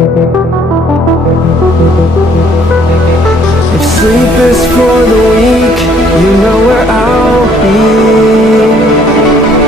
If sleep is for the weak, you know where I'll be.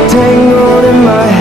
Tangled in my head